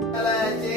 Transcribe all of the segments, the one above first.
विद्यालयाचे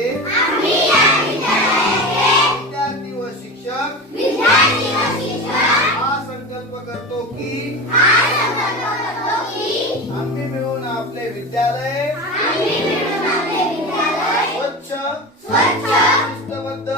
विद्यार्थी व शिक्षक हा संकल्प करतो की आम्ही मिळून आपले विद्यालय स्वच्छ शिस्तबद्ध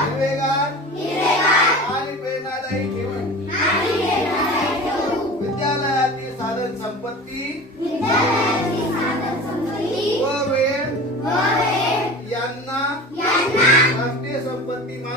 हिरवेगार आणि प्रेरणादायी ठेवून विद्यालयातील साधन संपत्ती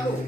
मानू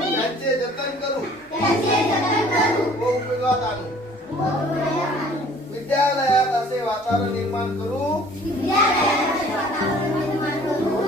त्यांचे जतन करू. व उपयोगात आणू. विद्यालयात असे वातावरण निर्माण करू.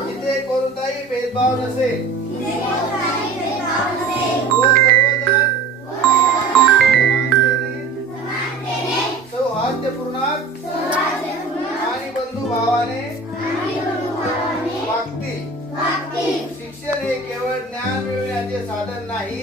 जिथे कोणताही भेदभाव नसेल सौहार्दपूर्ण आणि बंधुभावाने वागतील मिळवण्याचे साधन नाही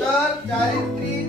तर चारित्रिक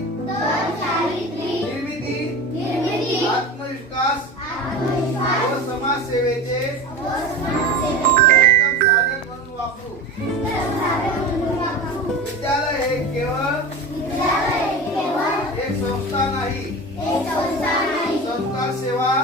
निर्मिती आत्मविश्वास व समाजसेवेचे उत्तम साधन म्हणून वापरू. विद्यालय हे केवळ एक संस्था नाही संस्कार सेवा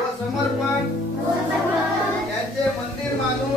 व समर्पण.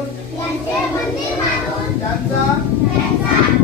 मानून त्यांचा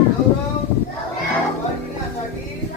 गौरव वाढविण्यासाठी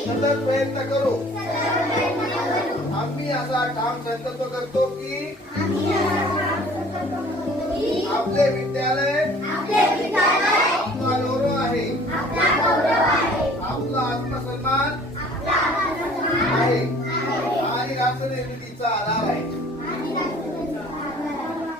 सतत प्रयत्न करू. आम्ही असा ठाम संकल्प करतो की आपले विद्यालय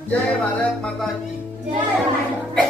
जय भारत माता की